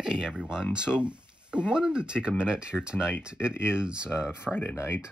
Hey everyone, so I wanted to take a minute here tonight. It is uh, Friday night.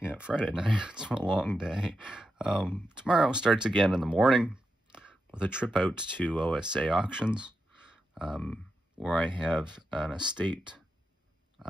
Yeah, Friday night. It's a long day. Um, tomorrow starts again in the morning with a trip out to OSA auctions um, where I have an estate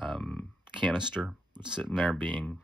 um, canister sitting there being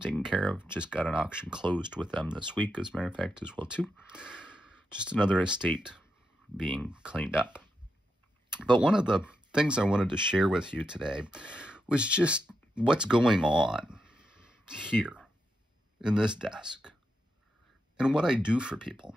taken care of. Just got an auction closed with them this week, as a matter of fact, as well too. Just another estate being cleaned up. But one of the things I wanted to share with you today was just what's going on here in this desk and what I do for people.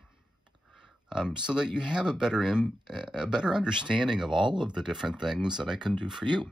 Um, so that you have a better in, a better understanding of all of the different things that I can do for you.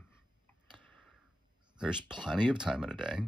There's plenty of time in a day.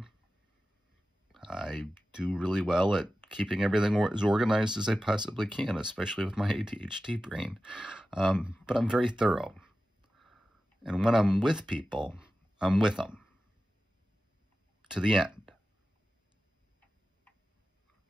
I do really well at keeping everything as organized as I possibly can, especially with my ADHD brain. Um, but I'm very thorough. And when I'm with people, I'm with them to the end.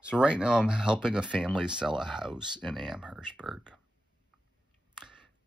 So right now I'm helping a family sell a house in Amherstburg.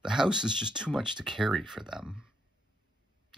The house is just too much to carry for them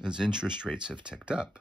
as interest rates have ticked up.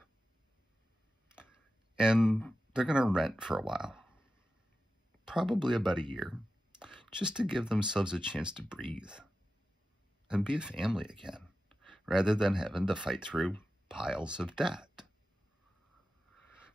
And they're going to rent for a while, probably about a year, just to give themselves a chance to breathe and be a family again, rather than having to fight through piles of debt.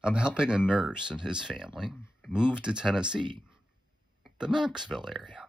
I'm helping a nurse and his family move to Tennessee, the Knoxville area.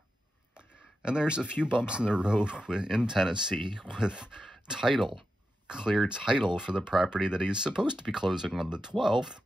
And there's a few bumps in the road in Tennessee with title, clear title for the property that he's supposed to be closing on the 12th.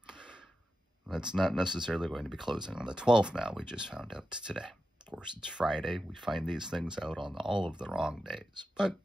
That's not necessarily going to be closing on the 12th now, we just found out today. Of course, it's Friday. We find these things out on all of the wrong days. But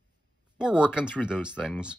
we're working through those things,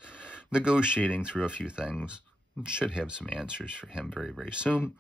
negotiating through a few things. Should have some answers for him very, very soon.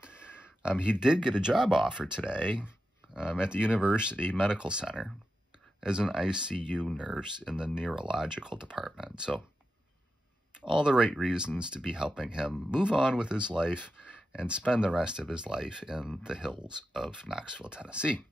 Um, he did get a job offer today um, at the University Medical Center as an ICU nurse in the neurological department. So all the right reasons to be helping him move on with his life and spend the rest of his life in the hills of Knoxville, Tennessee.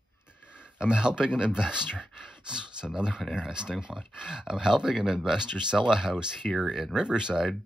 I'm helping an investor. It's another one interesting one. I'm helping an investor sell a house here in Riverside.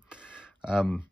Um,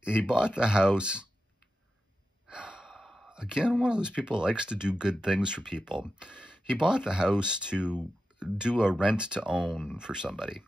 he bought the house. Again, one of those people likes to do good things for people. He bought the house to do a rent to own for somebody.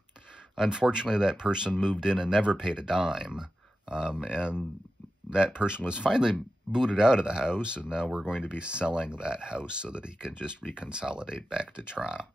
Unfortunately, that person moved in and never paid a dime. Um, and that person was finally booted out of the house, and now we're going to be selling that house so that he can just reconsolidate back to Toronto.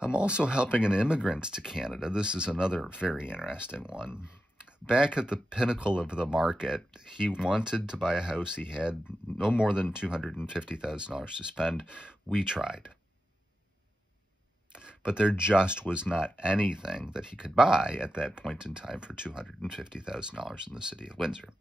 I'm also helping an immigrant to Canada. This is another very interesting one. Back at the pinnacle of the market, he wanted to buy a house. He had no more than $250,000 to spend. We tried but there just was not anything that he could buy at that point in time for $250,000 in the city of Windsor.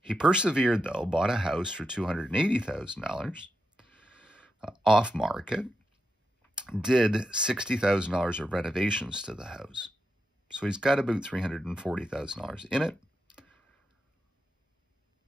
He persevered, though, bought a house for $280,000 uh, off market, did $60,000 of renovations to the house. So he's got about $340,000 in it.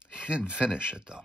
He didn't finish it, though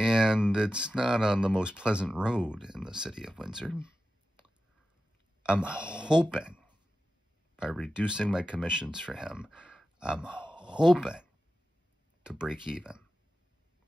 and it's not on the most pleasant road in the city of Windsor. I'm hoping by reducing my commissions for him, I'm hoping to break even.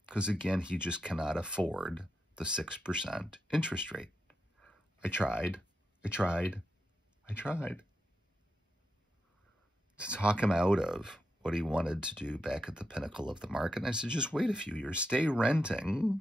Because again, he just cannot afford the 6% interest rate. I tried, I tried, I tried to talk him out of what he wanted to do back at the pinnacle of the market. And I said, just wait a few years, stay renting.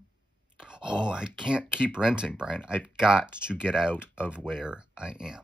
Oh, I can't keep renting, Brian. I've got to get out of where I am.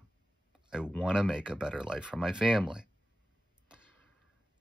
I want to make a better life for my family.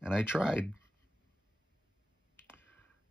And I tried.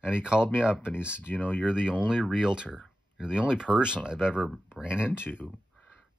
And he called me up and he said, you know, you're the only realtor. You're the only person I've ever ran into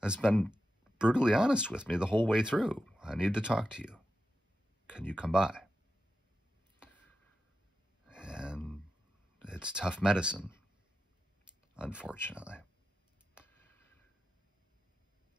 that's been brutally honest with me the whole way through. I need to talk to you. Can you come by? It's tough medicine, unfortunately.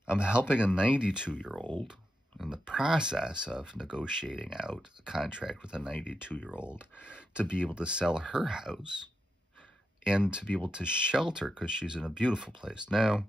I'm helping a 92 year old in the process of negotiating out a contract with a 92 year old to be able to sell her house and to be able to shelter because she's in a beautiful place now.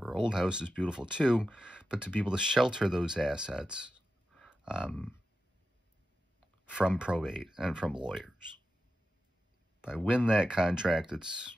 Her old house is beautiful too, but to be able to shelter those assets um, from probate and from lawyers. If I win that contract, it's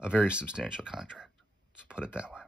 a very substantial contract. Let's put it that way.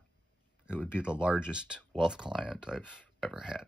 It would be the largest wealth client I've ever had.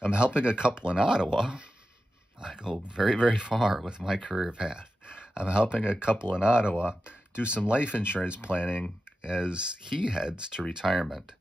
I'm helping a couple in Ottawa. I go very, very far with my career path. I'm helping a couple in Ottawa do some life insurance planning as he heads to retirement.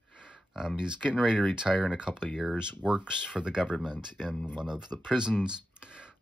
Um, he's getting ready to retire in a couple of years, works for the government in one of the prisons,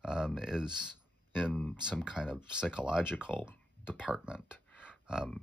um, is in some kind of psychological department. Um,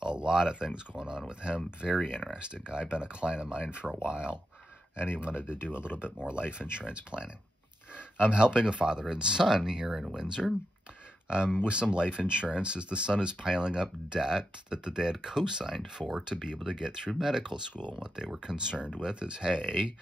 a lot of things going on with him. Very interesting guy. Been a client of mine for a while, and he wanted to do a little bit more life insurance planning. I'm helping a father and son here in Windsor um, with some life insurance as the son is piling up debt that the dad co-signed for to be able to get through medical school. And What they were concerned with is, hey,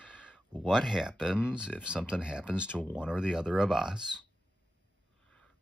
what happens if something happens to one or the other of us?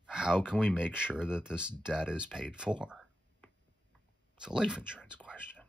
How can we make sure that this debt is paid for? It's a life insurance question.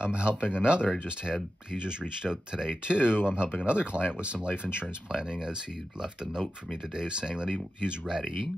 I'm helping another. I just had, he just reached out today too. I'm helping another client with some life insurance planning as he left a note for me today saying that he, he's ready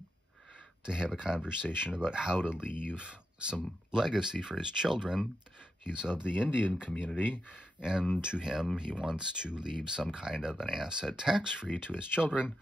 to have a conversation about how to leave some legacy for his children. He's of the Indian community, and to him, he wants to leave some kind of an asset tax-free to his children.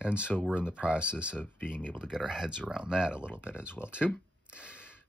And so we're in the process of being able to get our heads around that a little bit as well too.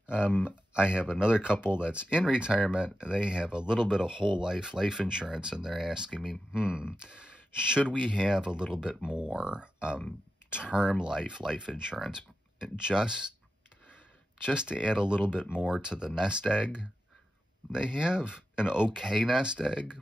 Um, I have another couple that's in retirement. They have a little bit of whole life life insurance, and they're asking me, hmm, should we have a little bit more um, term life life insurance just just to add a little bit more to the nest egg? They have an okay nest egg,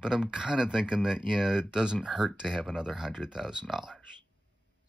but I'm kind of thinking that, yeah, it doesn't hurt to have another $100,000.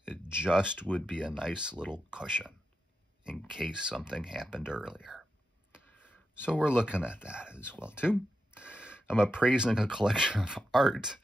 It just would be a nice little cushion in case something happened earlier. So we're looking at that as well too. I'm appraising a collection of art,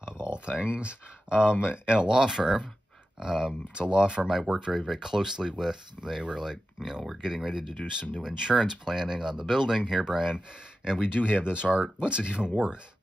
of all things, um, in a law firm. Um, it's a law firm I work very, very closely with. They were like, you know, we're getting ready to do some new insurance planning on the building here, Brian, and we do have this art. What's it even worth?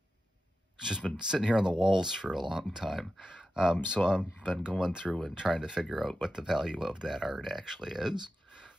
It's just been sitting here on the walls for a long time. Um, so I've been going through and trying to figure out what the value of that art actually is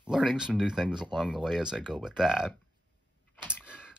learning some new things along the way as I go with that.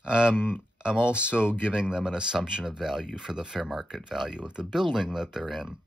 Um, I'm also giving them an assumption of value for the fair market value of the building that they're in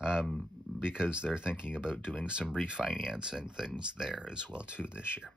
um, because they're thinking about doing some refinancing things there as well too this year.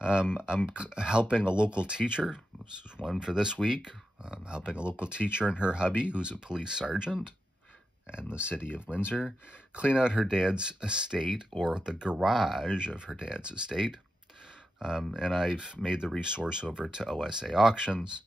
Um, I'm helping a local teacher. This is one for this week. I'm helping a local teacher and her hubby, who's a police sergeant and the city of Windsor, clean out her dad's estate or the garage of her dad's estate. Um, and I've made the resource over to OSA Auctions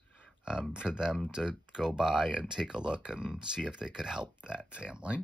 um, for them to go by and take a look and see if they could help that family.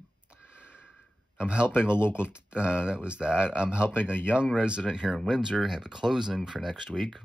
I'm helping a local, uh, that was that. I'm helping a young resident here in Windsor have a closing for next week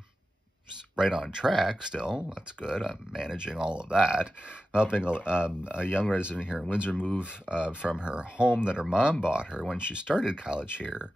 right on track still. That's good. I'm managing all of that. I'm helping a, um, a young resident here in Windsor move uh, from her home that her mom bought her when she started college here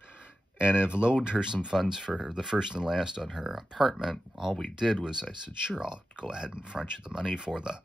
and have loaned her some funds for the first and last on her apartment. All we did was I said, sure, I'll go ahead and front you the money for the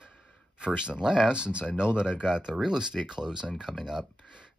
first and last since I know that I've got the real estate closing coming up.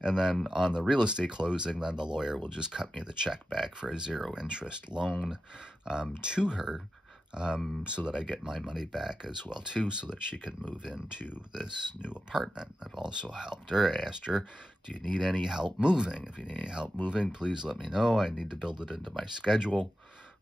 And then on the real estate closing, then the lawyer will just cut me the check back for a zero interest loan um, to her um, so that I get my money back as well too, so that she can move into this new apartment. I've also helped her, I asked her, do you need any help moving? If you need any help moving, please let me know. I need to build it into my schedule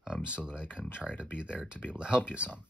um, so that I can try to be there to be able to help you some.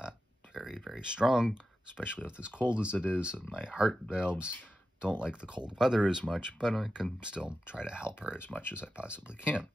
Uh, very, very strong, especially with as cold as it is, and my heart valves don't like the cold weather as much, but I can still try to help her as much as I possibly can.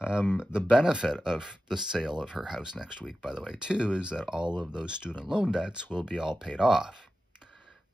Um, the benefit of the sale of her house next week, by the way, too, is that all of those student loan debts will be all paid off.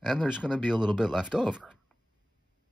And there's going to be a little bit left over.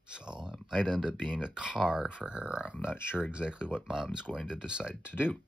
So it might end up being a car for her. I'm not sure exactly what mom's going to decide to do.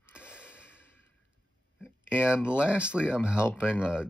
And lastly, I'm helping a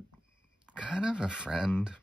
kind of a friend.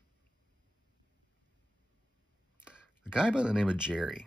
a guy by the name of Jerry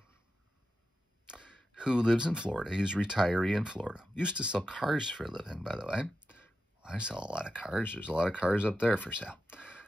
who lives in Florida. He's a retiree in Florida. Used to sell cars for a living, by the way. I sell a lot of cars. There's a lot of cars up there for sale.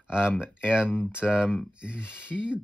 Um, and um, he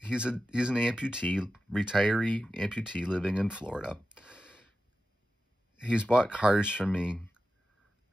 he's a he's an amputee, retiree amputee living in Florida. He's bought cars from me.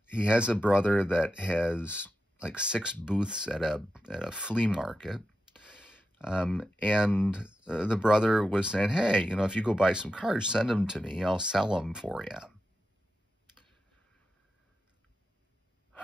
He has a brother that has like six booths at a at a flea market. Um, and uh, the brother was saying, "Hey, you know, if you go buy some cars, send them to me. I'll sell them for you."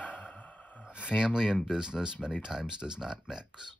Family and business many times does not mix.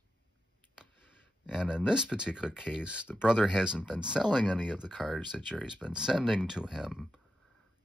And in this particular case, the brother hasn't been selling any of the cars that Jerry's been sending to him.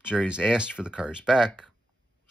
Jerry's asked for the cars back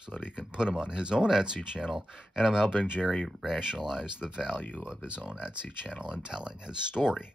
so that he can put them on his own Etsy channel, and I'm helping Jerry rationalize the value of his own Etsy channel and telling his story.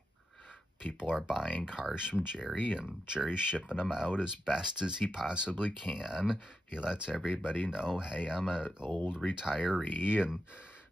People are buying cars from Jerry, and Jerry's shipping them out as best as he possibly can. He lets everybody know, hey, I'm an old retiree and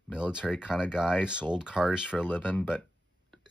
military kind of guy, sold cars for a living, but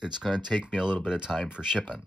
it's going to take me a little bit of time for shipping.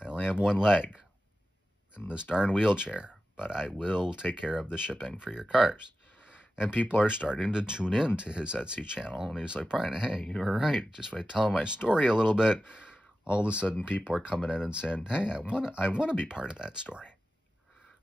I only have one leg in this darn wheelchair, but I will take care of the shipping for your cars. And people are starting to tune in to his Etsy channel. And he's like, Brian, hey, you were right. Just by telling my story a little bit, all of a sudden people are coming in and saying, hey, I want to I want to be part of that story.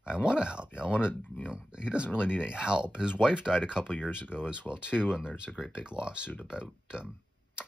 I want to help you. I want to, you know, he doesn't really need any help. His wife died a couple years ago as well, too. And there's a great big lawsuit about um,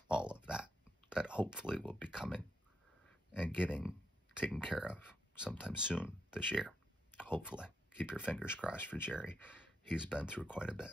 all of that that hopefully will be coming and getting taken care of sometime soon this year. Hopefully. Keep your fingers crossed for Jerry. He's been through quite a bit.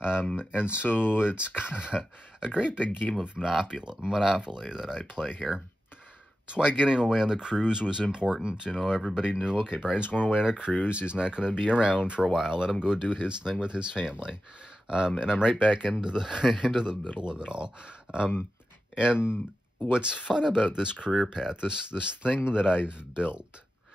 Um, and so it's kind of a, a great big game of Monopoly, Monopoly that I play here. That's why getting away on the cruise was important. You know, everybody knew, okay, Brian's going away on a cruise. He's not going to be around for a while. Let him go do his thing with his family. Um, and I'm right back into the into the middle of it all. Um, and what's fun about this career path, this this thing that I've built,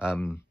um,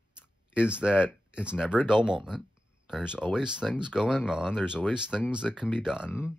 is that it's never a dull moment. There's always things going on. There's always things that can be done.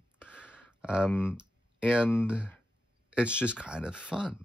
Um, and it's just kind of fun.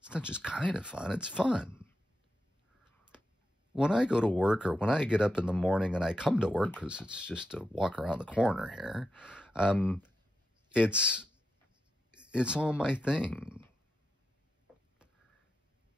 It's not just kind of fun, it's fun. When I go to work or when I get up in the morning and I come to work, because it's just a walk around the corner here, um, it's it's all my thing.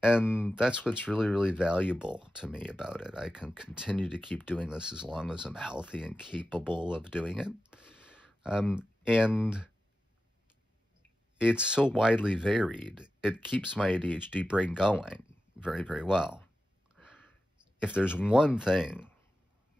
And that's what's really, really valuable to me about it. I can continue to keep doing this as long as I'm healthy and capable of doing it. Um, and it's so widely varied, it keeps my ADHD brain going very, very well. If there's one thing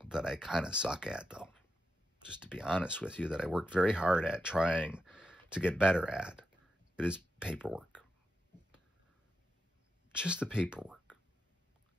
that I kind of suck at, though, just to be honest with you, that I work very hard at trying to get better at, it is paperwork. Just the paperwork.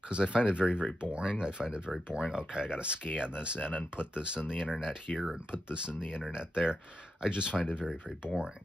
Because I find it very, very boring. I find it very boring. Okay, I got to scan this in and put this in the internet here and put this in the internet there. I just find it very, very boring.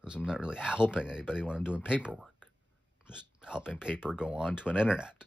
Because I'm not really helping anybody when I'm doing paperwork. Just helping paper go on to an internet.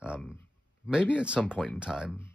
Um, maybe at some point in time,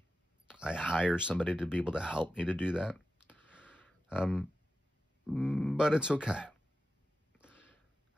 I hire somebody to be able to help me to do that. Um, but it's okay.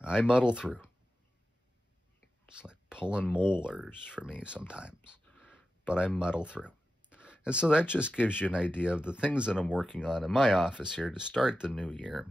I muddle through. It's like pulling molars for me sometimes, but I muddle through. And so that just gives you an idea of the things that I'm working on in my office here to start the new year.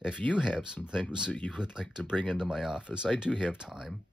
If you have some things that you would like to bring into my office, I do have time.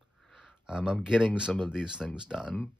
Um, I'm getting some of these things done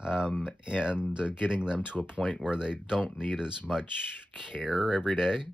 um, and uh, getting them to a point where they don't need as much care every day.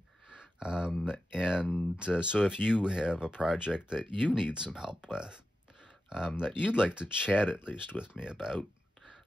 Um, and uh, so if you have a project that you need some help with, um, that you'd like to chat at least with me about,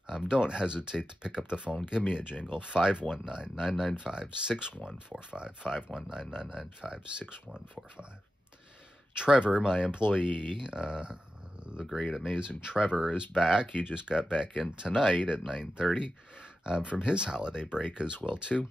um, don't hesitate to pick up the phone. Give me a jingle, 519-995-6145, 519-995-6145. Trevor, my employee, uh, the great, amazing Trevor, is back. He just got back in tonight at 9.30 um, from his holiday break as well, too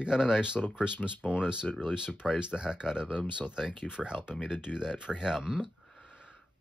he got a nice little Christmas bonus that really surprised the heck out of him. So thank you for helping me to do that for him.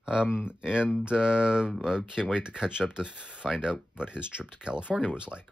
Um, and uh, I can't wait to catch up to find out what his trip to California was like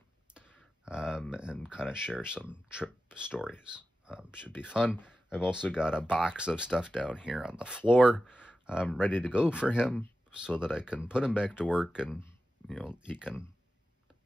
um, and kind of share some trip stories. um, should be fun. I've also got a box of stuff down here on the floor um, ready to go for him so that I can put him back to work and, you know, he can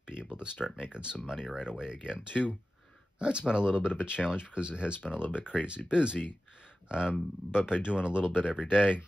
be able to start making some money right away again too. That's been a little bit of a challenge because it has been a little bit crazy busy. Um, but by doing a little bit every day,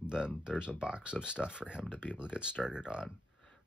then there's a box of stuff for him to be able to get started on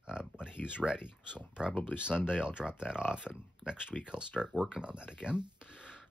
uh, when he's ready. So probably Sunday I'll drop that off and next week I'll start working on that again.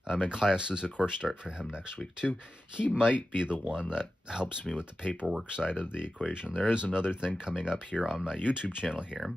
Um, and classes, of course, start for him next week too. He might be the one that helps me with the paperwork side of the equation. There is another thing coming up here on my YouTube channel here,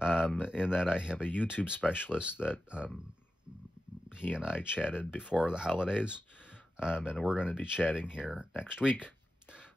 um, in that I have a YouTube specialist that um, he and I chatted before the holidays, um, and we're going to be chatting here next week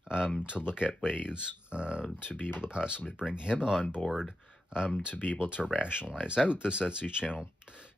um, to look at ways uh, to be able to possibly bring him on board um, to be able to rationalize out this Etsy channel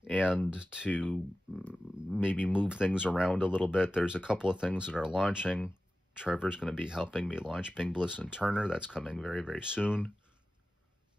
and to maybe move things around a little bit. There's a couple of things that are launching. Trevor's going to be helping me launch Bing Bliss and Turner. That's coming very, very soon.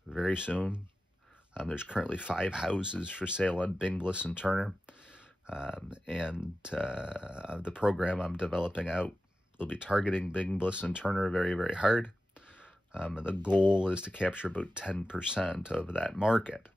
Very soon. Um, there's currently five houses for sale on Bing Bliss and Turner. Um, and uh, the program I'm developing out will be targeting Bing Bliss and Turner very, very hard. Um, and the goal is to capture about 10% of that market.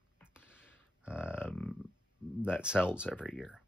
Um, that sells every year.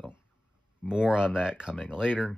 So more on that coming later.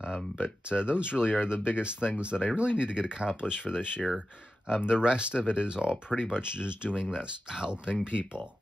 Um, but uh, those really are the biggest things that I really need to get accomplished for this year. Um, the rest of it is all pretty much just doing this, helping people.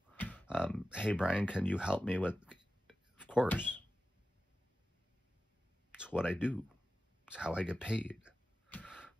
Um, hey, Brian, can you help me with? Of course. It's what I do. It's how I get paid.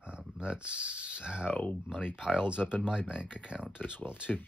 Um, that's how money piles up in my bank account as well, too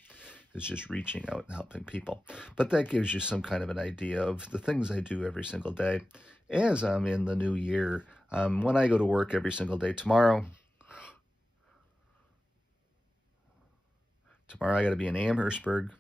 is just reaching out and helping people. But that gives you some kind of an idea of the things I do every single day as I'm in the new year. Um, when I go to work every single day tomorrow, tomorrow I got to be in Amherstburg.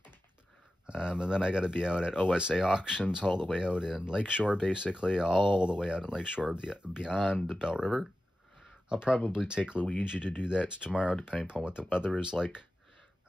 Um, and then I got to be out at OSA auctions all the way out in Lakeshore, basically, all the way out in Lakeshore the, beyond the Belle River. I'll probably take Luigi to do that tomorrow, depending upon what the weather is like.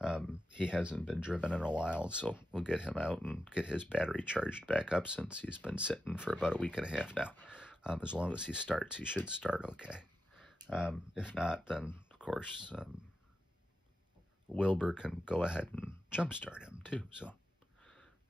Um, he hasn't been driven in a while, so we'll get him out and get his battery charged back up since he's been sitting for about a week and a half now. Um, as long as he starts, he should start okay. Um, if not, then, of course, um, Wilbur can go ahead and jumpstart him too. So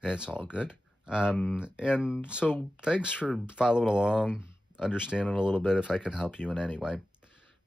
it's all good. Um, and so thanks for following along, understanding a little bit if I can help you in any way.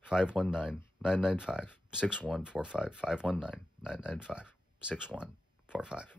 519 995 6145 519 995 6145.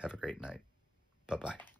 Have a great night. Bye bye.